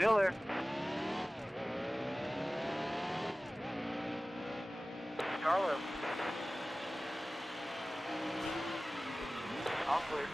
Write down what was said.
Still there. Charlo. All clear.